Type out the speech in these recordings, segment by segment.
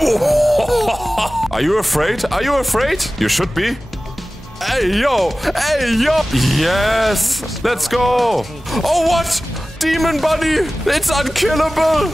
Are you afraid? Are you afraid? You should be. Hey, yo! Hey, yo! Yes! Let's go! Oh, what? Demon Bunny! It's unkillable!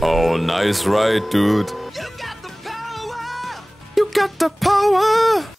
Oh, nice ride, dude. You got the power! You got the power!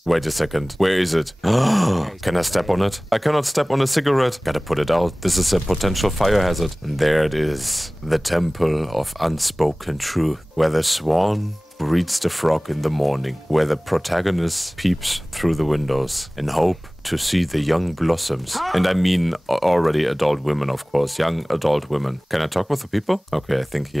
Wait a second. Where is it? Can I step on it? I cannot step on a cigarette. Gotta put it out. This is a potential fire hazard. And there it is. The temple of unspoken truth. Where the swan reads the frog in the morning. Where the protagonist peeps through the windows in hope to see the young blossoms. And I mean already adult women, of course. Young adult women. Can I talk with the people? Okay, I think he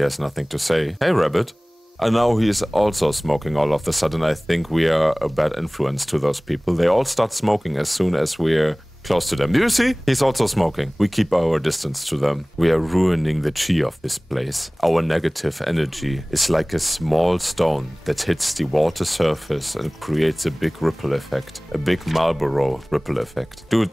has nothing to say. Hey, Rabbit. And now he is also smoking all of a sudden. I think we are a bad influence to those people. They all start smoking as soon as we're close to them. Do you see? He's also smoking. We keep our distance to them. We are ruining the chi of this place. Our negative energy is like a small stone that hits the water surface and creates a big ripple effect. A big Marlboro ripple effect. Dude,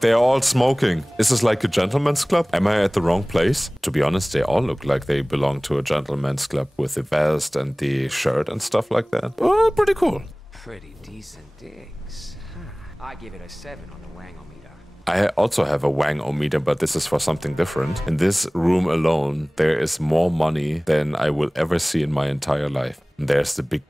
they're all smoking. Is this like a gentleman's club? Am I at the wrong place? To be honest, they all look like they belong to a gentleman's club with the vest and the shirt and stuff like that. Oh, pretty cool. Pretty decent digs. Huh. I give it a 7 on the wangometer. I also have a wang-o-meter, but this is for something different. In this room alone, there is more money than I will ever see in my entire life. And there's the big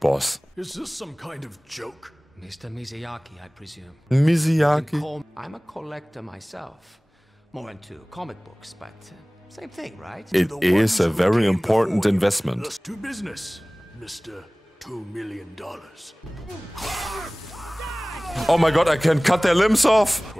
boss. Is this some kind of joke? Mr. Mizuyaki, I presume. Mizuyaki. I'm a collector myself. More into comic books, but uh, same thing, right? It The is ones a very important investment. Let's do business, Mr. Two Million Dollars. Oh my god, I can cut their limbs off!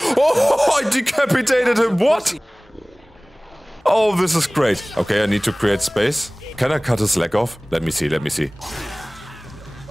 Oh, I decapitated him! What? Oh, this is great. Okay, I need to create space. Can I cut his leg off? Let me see, let me see.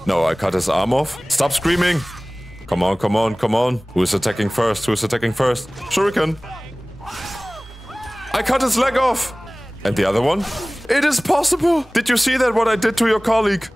No, I cut his arm off. Stop screaming! Come on, come on, come on. Who is attacking first? Who is attacking first? Shuriken! I cut his leg off! And the other one? It is possible! Did you see that what I did to your colleague?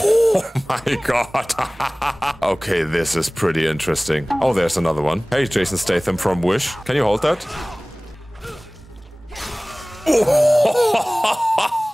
Oh my god. okay, this is pretty interesting. Oh, there's another one. Hey, Jason Statham from Wish. Can you hold that?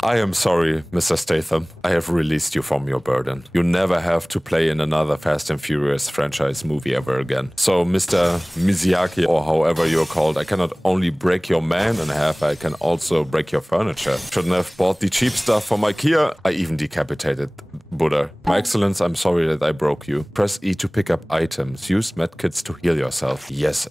I am sorry, Mr. Statham. I have released you from your burden. You never have to play in another Fast and Furious franchise movie ever again. So, Mr. Mizuyaki, or however you're called, I cannot only break your man in half, I can also break your furniture. Shouldn't have bought the cheap stuff from IKEA. I even decapitated Buddha. My Excellence, I'm sorry that I broke you. Press E to pick up items. Use medkits to heal yourself. Yes,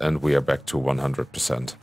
and we are back to 100%.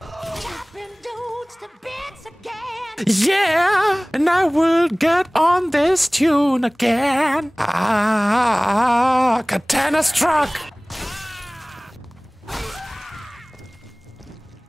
Yeah, and I will get on this tune again. Ah, katana struck.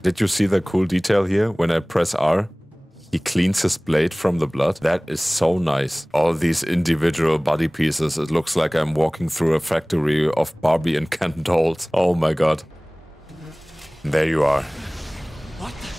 Did you see the cool detail here? When I press R, he cleans his blade from the blood. That is so nice. All these individual body pieces. It looks like I'm walking through a factory of Barbie and Ken dolls. Oh my god. There you are.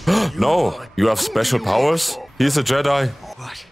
no, you have special powers? He's a Jedi. What?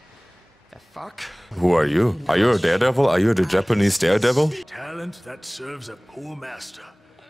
The fuck? Who are you? Are you a daredevil? Are you the Japanese daredevil? Talent that serves a poor master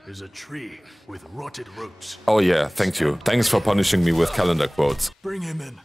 is a tree with rotted roots. Oh yeah, thank you. Thanks for punishing me with calendar quotes. Bring him in.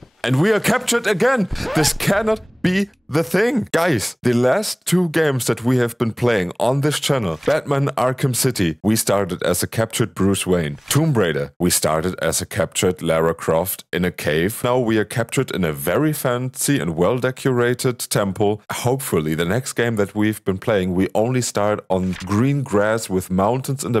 And we are captured again! This cannot be the thing! Guys, the last two games that we have been playing on this channel Batman Arkham City, we started as a captured Bruce Wayne. Tomb Raider, we started as a captured Lara Croft in a cave. Now we are captured in a very fancy and well decorated temple. Hopefully, the next game that we've been playing, we only start on green grass with mountains in the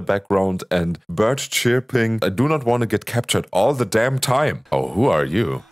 background and birds chirping. I do not want to get captured all the damn time. Oh, who are you?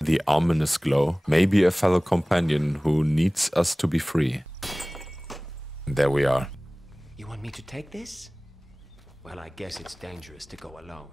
The ominous glow. Maybe a fellow companion who needs us to be free. There we are. You want me to take this? Well, I guess it's dangerous to go alone.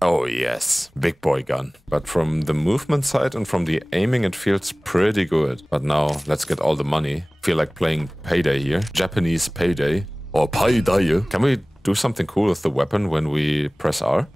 Oh yes, big boy gun. But from the movement side and from the aiming it feels pretty good. But now let's get all the money. Feel like playing Payday here. Japanese Payday. Or Payday. Can we do something cool with the weapon when we press R?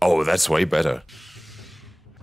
Oh, that's way better.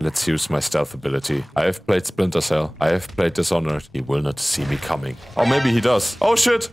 Let's use my stealth ability. I have played Splinter Cell. I have played Dishonored. He will not see me coming. Or maybe he does. Oh shit!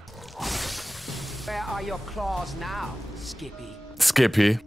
Where are your claws now, Skippy? Skippy.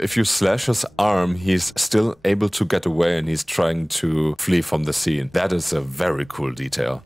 if you slash his arm, he's still able to get away and he's trying to flee from the scene. That is a very cool detail.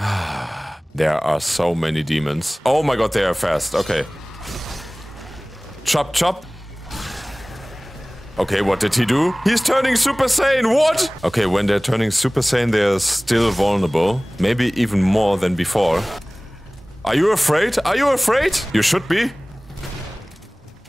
there are so many demons. Oh my god, they are fast. Okay. Chop, chop. Okay, what did he do? He's turning Super Saiyan, what? Okay, when they're turning Super Saiyan, they're still vulnerable. Maybe even more than before. Are you afraid? Are you afraid? You should be.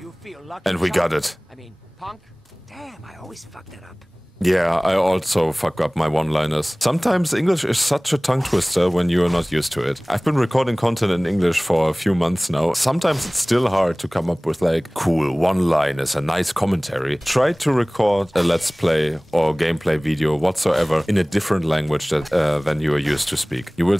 You feel lucky. And we got it. I mean, punk? Damn, I always fuck that up. Yeah, I also fuck up my one liners. Sometimes English is such a tongue twister when you are not used to it. I've been recording content in English for a few months now. Sometimes it's still hard to come up with like cool one liners, a nice commentary. Try to record a let's play or gameplay video whatsoever in a different language that, uh, than you are used to speak. You will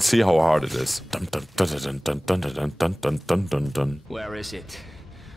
see how hard it is. Where is it?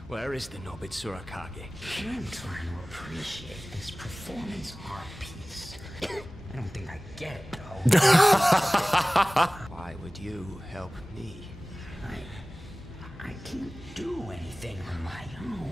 Where is the Nobitsura Kage? I'm trying to appreciate this performance art piece. I don't think I get it, though. Why would you help me? I, I can't do anything on my own.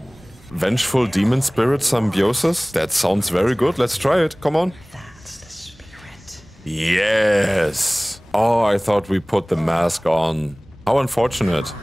Vengeful demon spirit symbiosis? That sounds very good. Let's try it. Come on. That's the spirit. Yes. Oh, I thought we put the mask on. How unfortunate.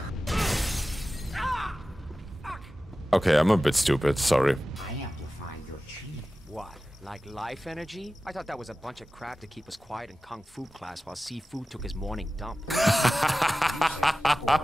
Okay, I'm a bit stupid. Sorry. I have to find your chief. What? Like life energy? I thought that was a bunch of crap to keep us quiet in kung fu class while Sifu took his morning dump.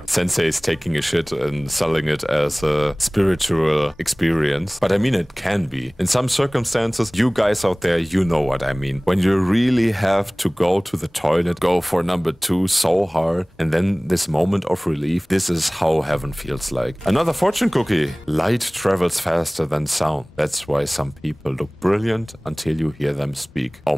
Sensei is taking a shit and selling it as a spiritual experience. But I mean, it can be. In some circumstances, you guys out there, you know what I mean. When you really have to go to the toilet, go for number two so hard, and then this moment of relief, this is how heaven feels like. Another fortune cookie. Light travels faster than sound. That's why some people look brilliant until you hear them speak. Oh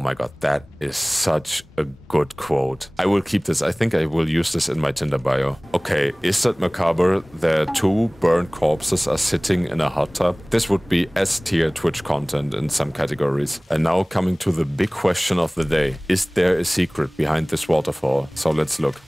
my god, that is such a good quote. I will keep this. I think I will use this in my Tinder bio. Okay, is that macabre that two burned corpses are sitting in a hot tub? This would be S tier Twitch content in some categories. And now coming to the big question of the day. Is there a secret behind this waterfall? So let's look.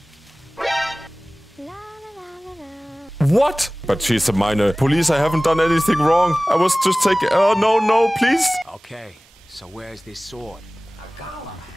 What? But she's a minor. Police, I haven't done anything wrong. I was just taking. Oh, no, no, please. okay, so where's this sword? Gollum has it.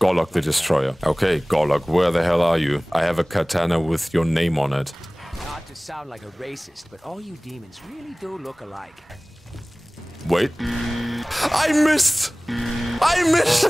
Gorlok the Destroyer. Okay, Gorlok, where the hell are you? I have a katana with your name on it. Not to sound like a racist, but all you demons really do look alike. Wait. I missed! I missed!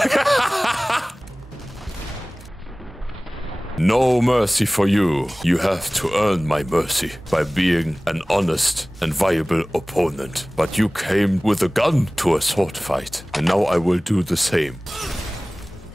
no mercy for you. You have to earn my mercy by being an honest and viable opponent. But you came with a gun to a sword fight, and now I will do the same.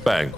Bang.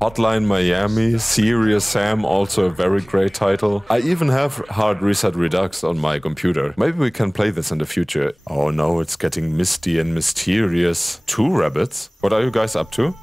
Hotline Miami, Serious Sam, also a very great title. I even have Hard Reset Redux on my computer. Maybe we can play this in the future. Oh no, it's getting misty and mysterious. Two rabbits? What are you guys up to?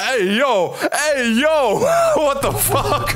Hey yo! Hey yo! what the fuck?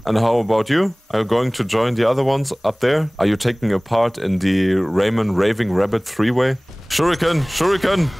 and how about you? Are you going to join the other ones up there? Are you taking a part in the Rayman Raving Rabbit three-way? Shuriken! Shuriken!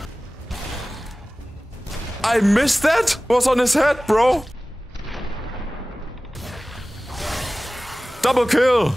I missed that? Was on his head, bro. Double kill.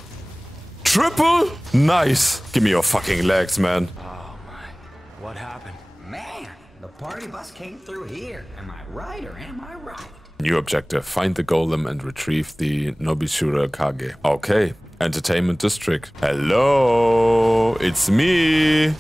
Triple? Nice. Give me your fucking legs, man. Oh my. What happened? Man, the party bus came through here. Am I right or am I right? New objective. Find the golem and retrieve the Nobitsura Kage. Okay. Entertainment District. Hello. It's me.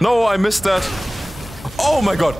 No, I missed that. Oh my god.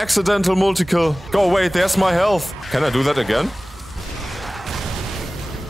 Accidental multi-kill. Go away, there's my health. Can I do that again?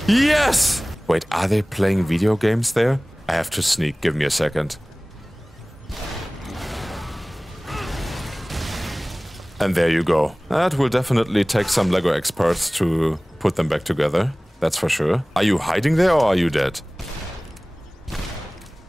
Yes! Wait, are they playing video games there? I have to sneak, give me a second. And there you go. That will definitely take some LEGO experts to put them back together. That's for sure. Are you hiding there or are you dead?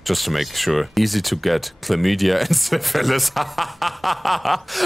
Just to make sure. Easy to get chlamydia and syphilis.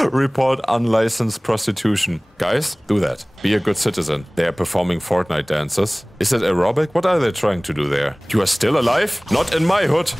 Report unlicensed prostitution. Guys, do that. Be a good citizen. They are performing Fortnite dances. Is it aerobic? What are they trying to do there? You are still alive? Not in my hood.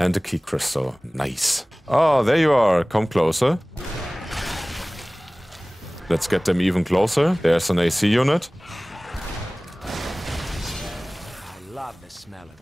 And a key crystal. Nice. Oh, there you are. Come closer. Let's get them even closer. There's an AC unit.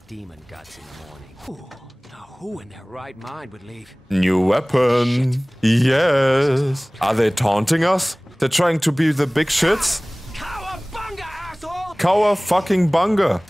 Demon guts in the morning. Ooh, now who in their right mind would leave? New weapon. Yes. Are they taunting us? They're trying to be the big shits? Cowabunga, asshole! Cower fucking bunga.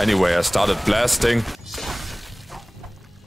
Anyway, I started blasting.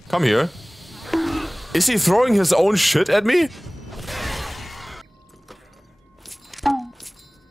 Come here. Is he throwing his own shit at me?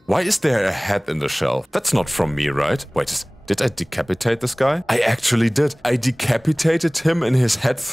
Why is there a hat in the shelf? That's not from me, right? Wait, is- did I decapitate this guy? I actually did. I decapitated him and his head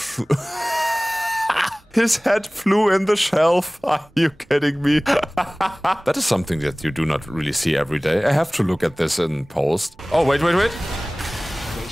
His head flew in the shelf. Are you kidding me? that is something that you do not really see every day. I have to look at this in post. Oh, wait, wait, wait.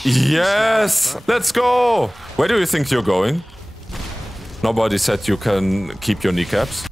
Yes! Let's go! Where do you think you're going? Nobody said you can keep your kneecaps.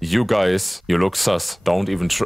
You guys, you look sus. Don't even tr-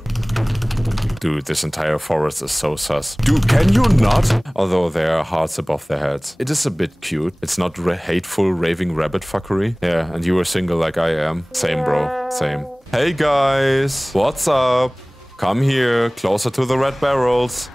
Dude, this entire forest is so sus. Dude, can you not? Although there are hearts above their heads. It is a bit cute. It's not ra- hateful raving rabbit fuckery. Yeah, and you are single like I am. Same, bro. Same. Hey guys, what's up? Come here, closer to the red barrels.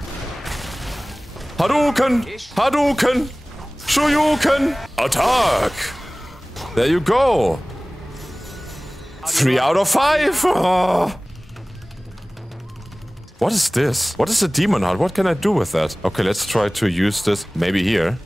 Hadouken! Hadouken! Shoryuken! Attack! There you go! Three out of five! Ah. What is this? What is a demon heart? What can I do with that? Okay, let's try to use this maybe here.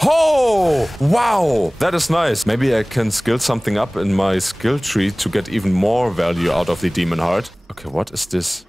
Oh! Wow! That is nice. Maybe I can skill something up in my skill tree to get even more value out of the demon heart. Okay, what is this?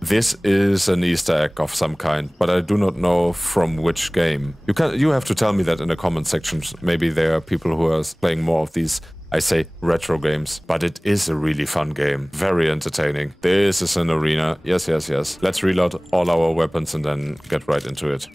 This is an Easter egg of some kind, but I do not know from which game. You can you have to tell me that in the comment section. Maybe there are people who are playing more of these I say retro games, but it is a really fun game. Very entertaining. This is an arena. Yes, yes, yes. Let's reload all our weapons and then get right into it.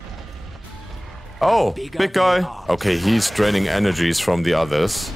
Oh, big guy. Okay, he's draining energies from the others.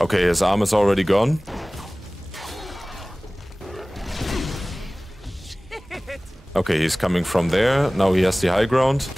Okay, his arm is already gone. Okay, he's coming from there. Now he has the high ground.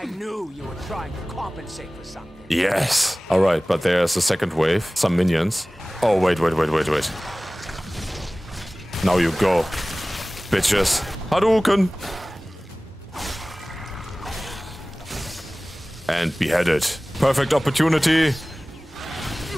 I knew you were trying to compensate for something. Yes. All right, but there's a second wave. Some minions. Oh, wait, wait, wait, wait, wait. Now you go. Bitches. Hadouken! And beheaded. Perfect opportunity.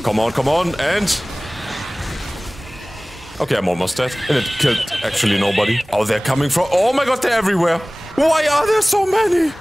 Come on, come on, and... Okay, I'm almost dead. And it killed actually nobody. Oh, they're coming from... Oh my god, they're everywhere. Why are there so many?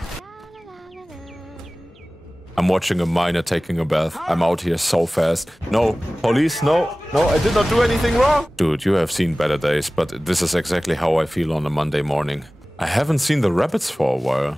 I'm watching a miner taking a bath. I'm out here so fast. No, police, no, no, I did not do anything wrong. Dude, you have seen better days, but this is exactly how I feel on a Monday morning. I haven't seen the rabbits for a while.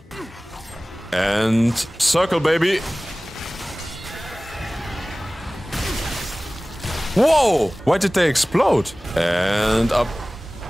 And circle, baby. Whoa! Why did they explode? And up.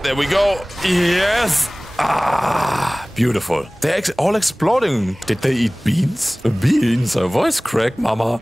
There we go. Yes! Ah, beautiful. They're ex all exploding. Did they eat beans? Beans? A voice crack, mama.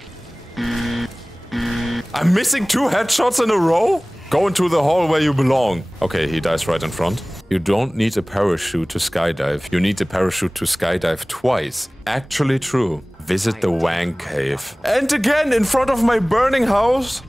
I'm missing two headshots in a row? Go into the hall where you belong. Okay, he dies right in front. You don't need a parachute to skydive. You need a parachute to skydive twice. Actually true. Visit the Wang Cave. And again, in front of my burning house?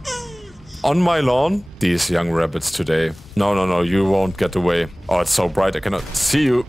On my lawn? These young rabbits today. No, no, no, you won't get away. Oh, it's so bright, I cannot see you.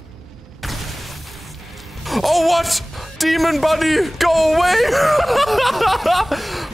Oh, what? Demon buddy, go away!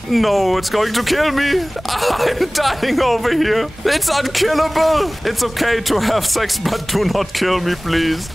no, it's going to kill me. I'm dying over here. It's unkillable. It's okay to have sex, but do not kill me, please.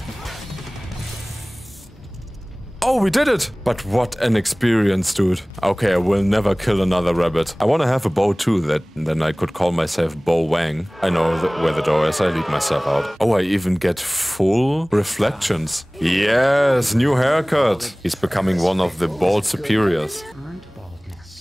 Oh, we did it! But what an experience, dude. Okay, I will never kill another rabbit. I want to have a bow too, that then I could call myself Bo Wang. I know where the door is, I lead myself out. Oh, I even get full reflections. Yes, new haircut. He's becoming one of the bald superiors.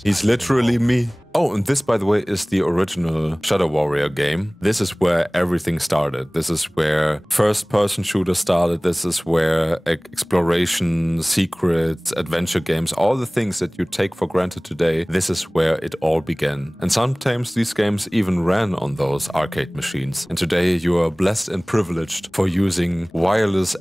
He's literally me. Oh, and this, by the way, is the original Shadow Warrior game. This is where everything started. This is where first person shooter started. This is where exploration, secrets, adventure games, all the things that you take for granted today, this is where it all began. And sometimes these games even ran on those arcade machines. And today you are blessed and privileged for using wireless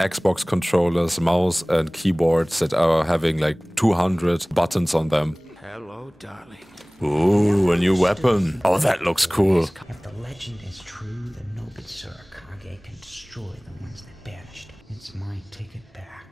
Xbox controllers, mouse, and keyboards that are having like 200 buttons on them. Hello, darling. Ooh, a new weapon. Oh, that looks cool. If the legend is true, then Nobitsura Kage can destroy the ones that banished. It's. Take it back.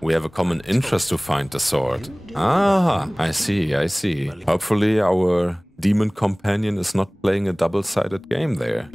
We have a common interest to find the sword. Ah, I see, I see. Hopefully our demon companion is not playing a double-sided game there.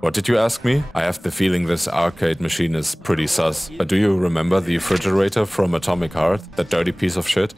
What did you ask me? I have the feeling this arcade machine is pretty sus. But do you remember the refrigerator from Atomic Heart? That dirty piece of shit?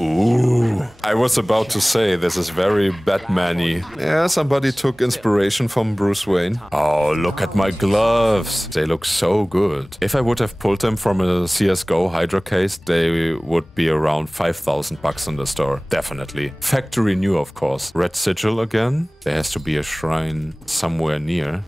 Ooh. I was about to say this is very Batman-y. Yeah, somebody took inspiration from Bruce Wayne. Oh, look at my gloves. They look so good. If I would have pulled them from a CSGO Hydra case, they would be around 5,000 bucks in the store. Definitely. Factory new, of course. Red sigil again. There has to be a shrine somewhere near.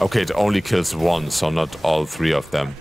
Okay, it only kills one, so not all three of them.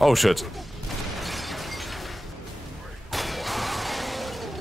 Oh shit.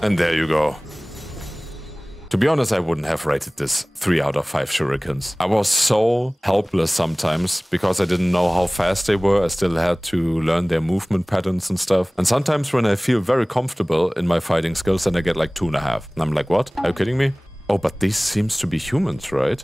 And there you go. To be honest, I wouldn't have rated this 3 out of 5 shurikens. I was so helpless sometimes because I didn't know how fast they were. I still had to learn their movement patterns and stuff. And sometimes when I feel very comfortable in my fighting skills, then I get like 2.5. And and I'm like, what? Are you kidding me? Oh, but these seems to be humans, right?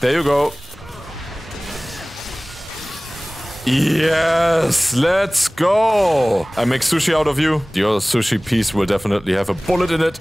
There you go. Yes, let's go. I make sushi out of you. Your sushi piece will definitely have a bullet in it.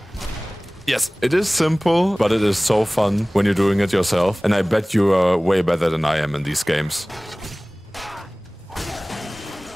Yes, it is simple, but it is so fun when you're doing it yourself. And I bet you are way better than I am in these games.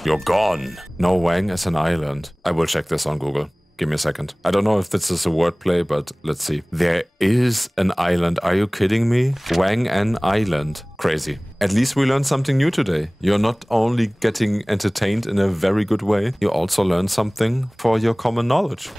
You're gone. No Wang is an island. I will check this on Google. Give me a second. I don't know if this is a wordplay, but let's see. There is an island. Are you kidding me? Wang An Island. Crazy. At least we learned something new today. You're not only getting entertained in a very good way, you also learn something for your common knowledge.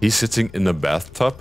He's sitting in a bathtub.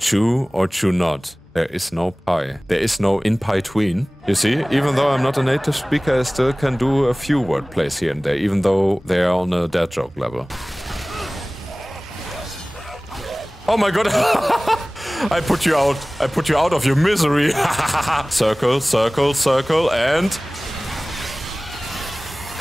Chew or chew not. There is no pi. There is no in between. You see, even though I'm not a native speaker, I still can do a few wordplays here and there, even though they are on a dad joke level. Oh my god! I put you out. I put you out of your misery. circle, circle, circle, and.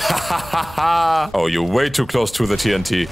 oh, you're way too close to the TNT.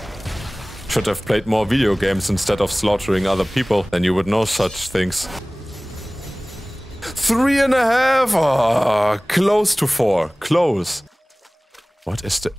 Should have played more video games instead of slaughtering other people, then you would know such things. Three and a half! Ah, close to four. Close. What is the...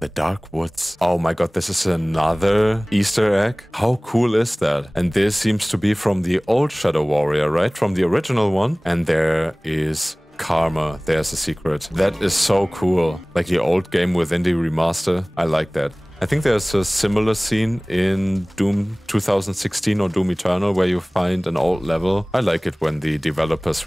The Dark Woods. Oh my god, this is another Easter egg. How cool is that? And this seems to be from the old Shadow Warrior, right? From the original one. And there is Karma. There's a secret. That is so cool. Like the old game within the remaster. I like that. I think there's a similar scene in Doom 2016 or Doom Eternal where you find an old level. I like it when the developers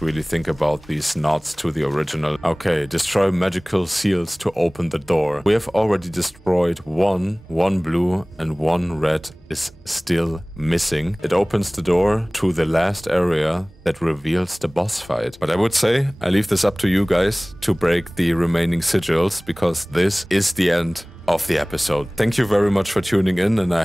really think about these nods to the original. Okay, destroy magical seals to open the door. We have already destroyed one, one blue and one red is still missing. It opens the door to the last area that reveals the boss fight. But I would say I leave this up to you guys to break the remaining sigils because this is the end of the episode. Thank you very much for tuning in and I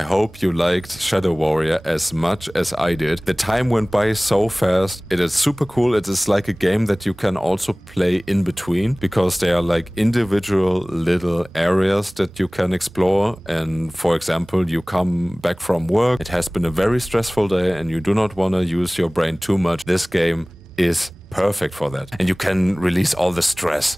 hope you liked Shadow Warrior as much as I did. The time went by so fast. It is super cool. It is like a game that you can also play in between because they are like individual little areas that you can explore. And for example, you come back from work. It has been a very stressful day and you do not want to use your brain too much. This game is perfect for that. And you can release all the stress.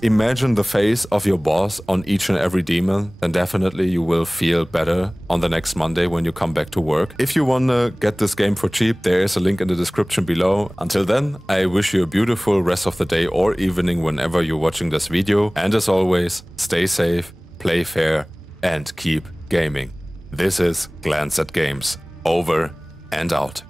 Imagine the face of your boss on each and every demon, then definitely you will feel better on the next Monday when you come back to work. If you want to get this game for cheap, there is a link in the description below. Until then, I wish you a beautiful rest of the day or evening whenever you're watching this video. And as always, stay safe, play fair, and keep gaming. This is Glance at Games. Over and out.